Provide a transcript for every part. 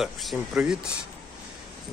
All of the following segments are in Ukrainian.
Так, всім привіт.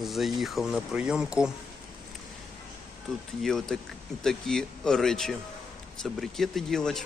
Заїхав на прийомку. Тут є отак, такі речі. Це брикети ділать.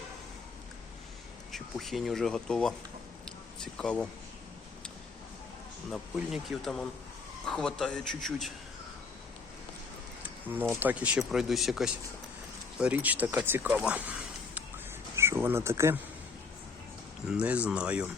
Чепухінь вже готова. Цікаво. Напильників там он хватає чуть-чуть. Ну, так іще пройдусь якась річ така цікава. Що вона таке? Не знаю.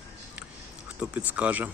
Хто підскаже.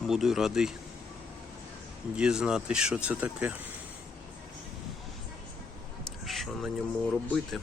Буду радий дізнатись, що це таке. Що на ньому робити?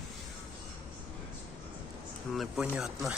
Непонятно.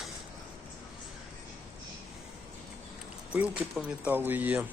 Пилки по металу є.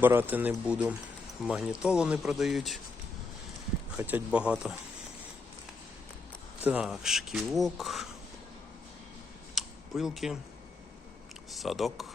Брати не буду. Магнітолу не продають. Хотять багато. Так, шківок. Пилки. Садок.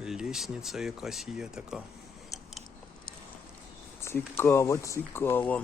Лісниця якась є така. Цікаво, цікаво.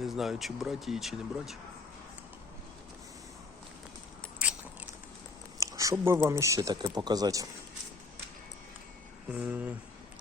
Не знаю, чи брати її, чи не брати. Що би вам іще таке показати?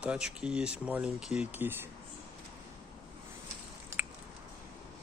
Тачки є маленькі якісь.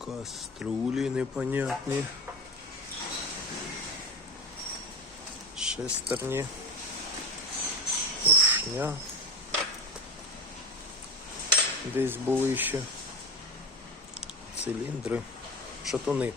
Каструлі непонятні. Шестерні. Поршня. Десь були ще. Циліндри. Шатуни.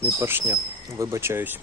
Не поршня. Вибачаюсь.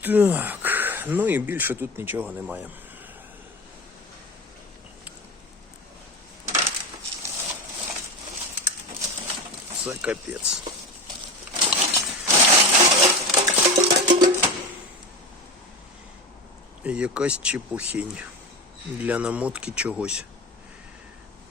Так. Ну і більше тут нічого немає. Це капець. Якась чепухінь для намотки чогось.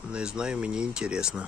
Не знаю, мені інтересно.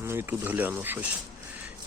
Ну і тут гляну щось.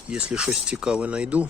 Якщо щось цікаве знайду,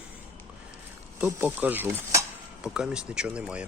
то покажу. Поки місць нічого немає.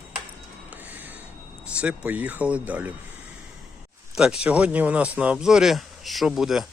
Все, поїхали далі. Так, сьогодні у нас на обзорі що буде?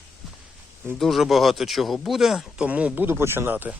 Дуже багато чого буде, тому буду починати.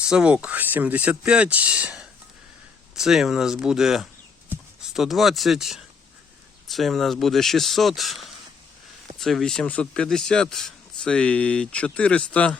Совок 75. Цей в нас буде 120. Цей в нас буде 600. Цей 850. Цей 400.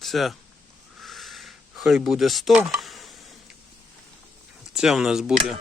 Ця хай буде 100. Ця в нас буде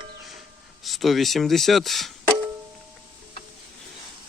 180.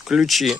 Ключі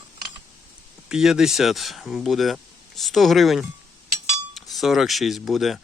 50 буде 100 гривень. 46 буде.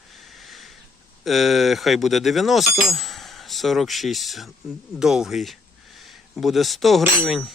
Е, хай буде 90. 46 довгий буде 100 гривень.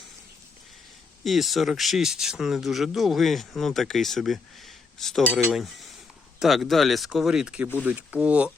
І 46 не дуже довгий, ну такий собі 100 гривень. Так, далі сковорідки будуть по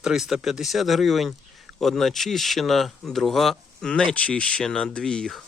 350 гривень. Одна чищена, друга не чищена, дві їх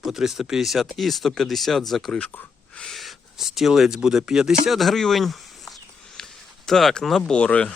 по 350 і 150 за кришку. Стілець буде 50 гривень. Так, набори.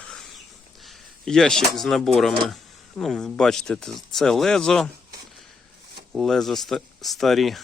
Ящик з наборами. Ну, бачите, це лезо. Лезо старі.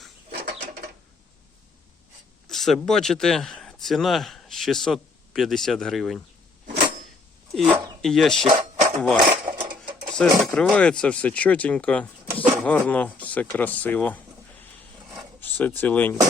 Все бачите, ціна 650 гривень. І ящик ваш. Все закривається, все чотенько, все гарно, все красиво. Все ціленько.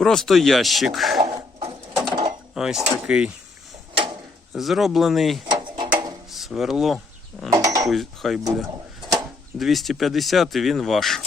Просто ящик. Ось такий зроблений. Сверло. Хай буде. 250 і він ваш.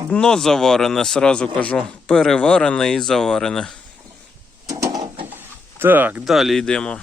Дно заварене, сразу кажу. Переварене і заварене. Так, далі йдемо.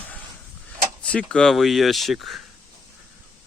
Цікавий ящик.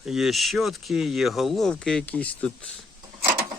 Є щотки, є головки якісь тут.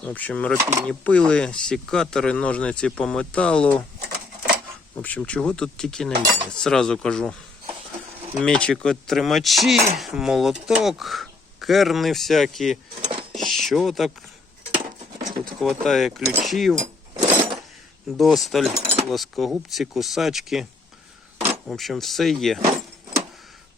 В общем, рапійні пили, секатори, ножниці по металу. В общем, чого тут тільки немає. Сразу кажу. Мечик тримачі, молоток, керни всякі, щоток. Тут хватає ключів, досталь, плоскогубці, кусачки. В общем, все є.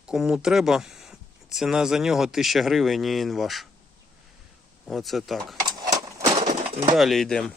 Кому треба, ціна за нього 1000 гривень і він ваш. Оце так. Далі йдемо.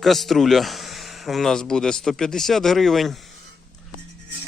Каструля у нас буде 150 гривень.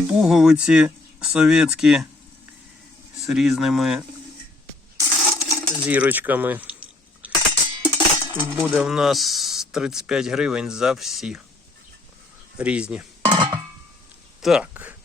Пуговиці совєтські з різними зірочками. Буде в нас 35 гривень за всі. Різні. Так.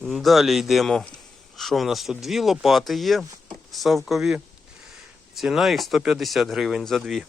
Далі йдемо. Що в нас тут? Дві лопати є савкові. Ціна їх 150 гривень за дві.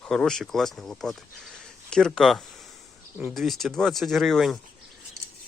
Хороші, класні лопати. Кірка 220 гривень.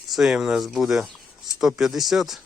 Це в нас буде 150.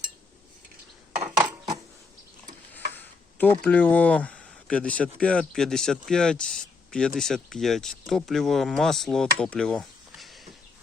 Топливо 55, 55, 55. Топливо, масло, топливо.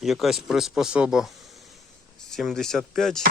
Якась приспособа 75.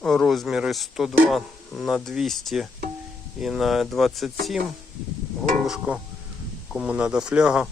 Розміри 102 на 200 і на 27 горлышко. Кому треба фляга,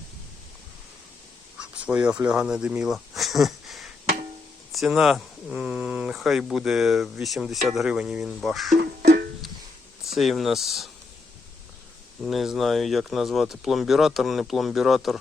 щоб своя фляга не диміла. Ціна хай буде 80 гривень він ваш. Цей в нас не знаю як назвати пломбіратор, не пломбіратор.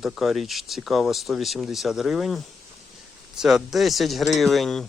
Така річ цікава 180 гривень. Ця 10 гривень.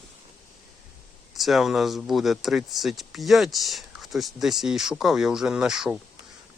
Ця в нас буде 35. Хтось десь її шукав, я вже знайшов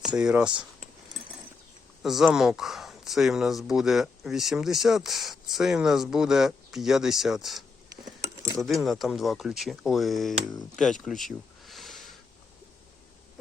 цей раз. Замок. Цей в нас буде 80, цей в нас буде 50. Тут один, а там два ключі. Ой, 5 ключів.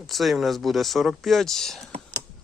Цей в нас буде 45,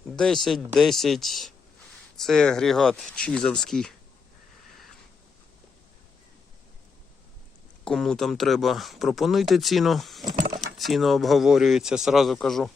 10, 10. Це агрегат чізовський. Кому там треба, пропонуйте ціну. Ціну обговорюється, сразу кажу.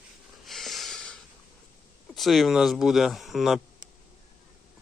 Цей в нас буде на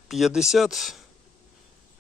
50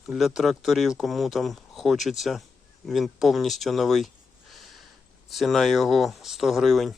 для тракторів, кому там хочеться. Він повністю новий. Ціна його 100 гривень.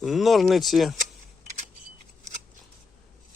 Ножниці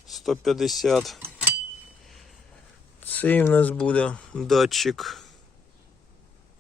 150. Цей в нас буде датчик.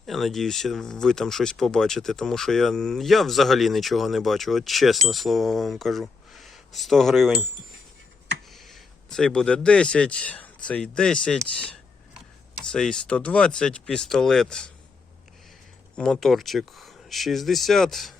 Я надіюся, ви там щось побачите, тому що я, я взагалі нічого не бачу. От чесне слово вам кажу. 100 гривень. Цей буде 10, цей 10, цей 120 пістолет. Моторчик 60.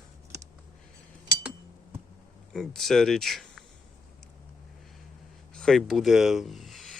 Ця річ. Хай буде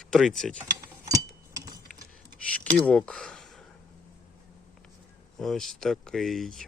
30. Шківок. Ось такий.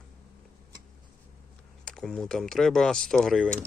Кому там треба 100 гривень.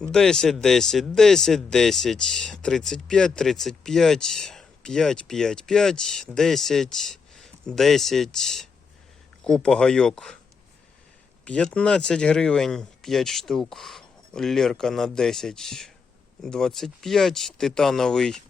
10, 10, 10, 10, 35, 35, 5, 5, 5, 10, 10, купа гайок. 15 гривень, 5 штук, лерка на 10, 25, титановий.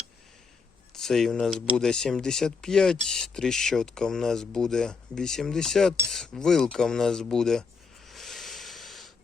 Цей у нас буде 75, тріщотка у нас буде 80, вилка у нас буде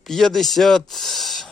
50,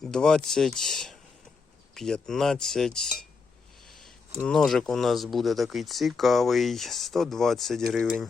20, 15. Ножик у нас буде такий цікавий, 120 гривень.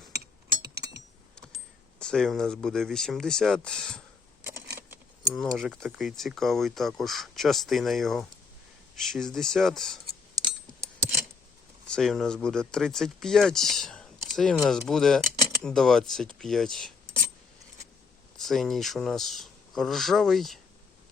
Цей у нас буде 80. Ножик такий цікавий також. Частина його 60. Цей у нас буде 35. Цей у нас буде 25. Цей ніж у нас ржавий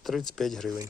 35 гривень.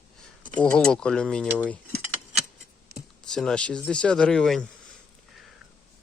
Уголок алюмінієвий. Ціна 60 гривень.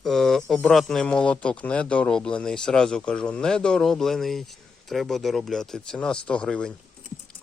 Е, обратний молоток недороблений. Сразу кажу, недороблений. Треба доробляти. Ціна 100 гривень.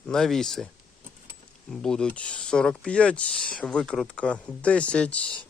Навіси будуть 45, викрутка 10,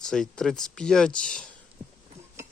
цей 35,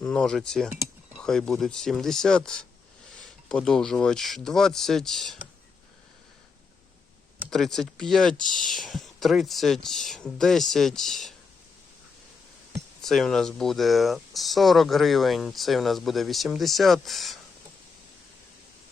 ножиці хай будуть 70, подовжувач 20, 35, 30, 10. Цей у нас буде 40 гривень, цей у нас буде 80.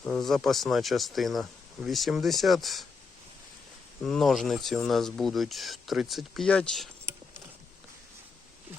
Запасна частина 80. Ножниці у нас будуть 35.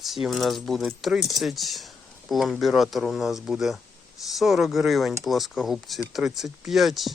Ці у нас будуть 30. Пломбіратор у нас буде 40 гривень, плоскогубці 35.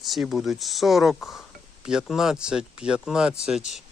Ці будуть 40, 15, 15.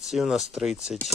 Ці у нас 30.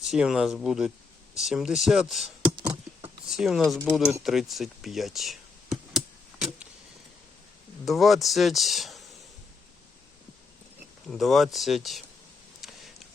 Ці у нас будуть 70. Ці у нас будуть 35. 20. 20.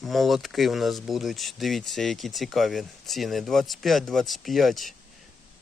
Молотки у нас будуть, дивіться, які цікаві ціни. 25, 25,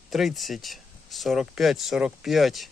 30, 45, 45.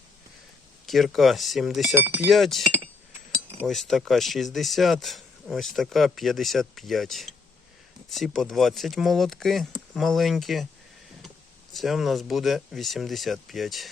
Кірка 75. Ось така 60. Ось така 55. Ці по 20 молотки маленькі. Це в нас буде 85.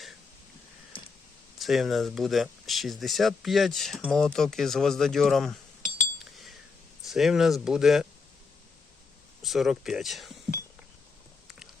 Це в нас буде 65 молоток із гвоздодьором. Це в нас буде 45.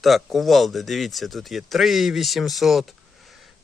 Так, кувалди, дивіться, тут є 3800,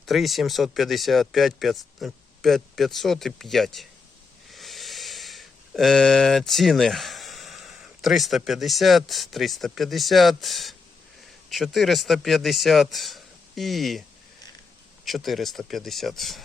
3750, 5500 і 5. Е, ціни 350, 350, 450 і 450.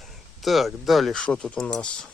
Так, далі що тут у нас?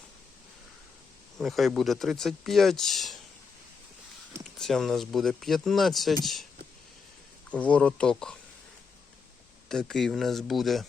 Нехай буде 35. Це в нас буде 15. Вороток. Такий в нас буде.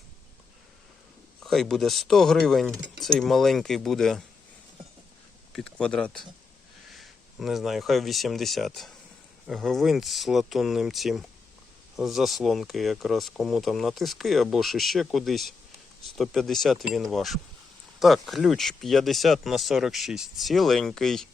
Хай буде 100 гривень. Цей маленький буде під квадрат. Не знаю, хай 80. Гвинт з латунним цим заслонки якраз кому там на тиски або ще кудись. 150 він ваш. Так, ключ 50 на 46. Ціленький.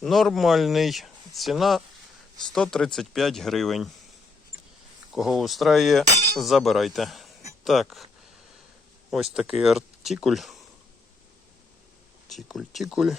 Нормальний. Ціна 135 гривень. Кого устраює, забирайте. Так. Ось такий артикуль. Тікуль, тікуль.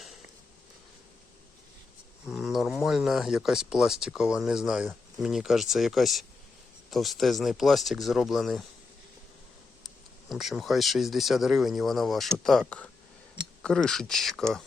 Нормальна, якась пластикова, не знаю. Мені кажеться, якась товстезний пластик зроблений. В общем, хай 60 гривень і вона ваша. Так, кришечка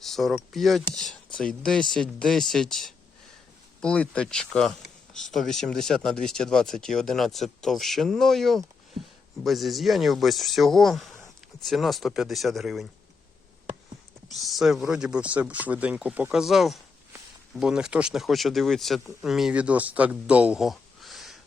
45, цей 10, 10, плиточка 180 на 220 і 11 товщиною. Без із'янів, без всього. Ціна 150 гривень. Все, вроді би, все швиденько показав, бо ніхто ж не хоче дивитися мій відос так довго.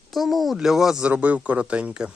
Тому для вас зробив коротеньке.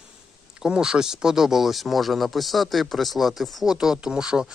Кому щось сподобалось, може написати, прислати фото, тому що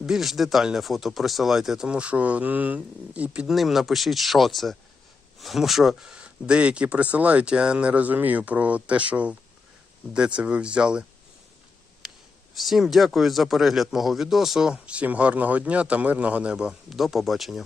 більш детальне фото присилайте, тому що і під ним напишіть, що це. Тому що деякі присилають, я не розумію про те, що де це ви взяли. Всім дякую за перегляд мого відосу, всім гарного дня та мирного неба. До побачення.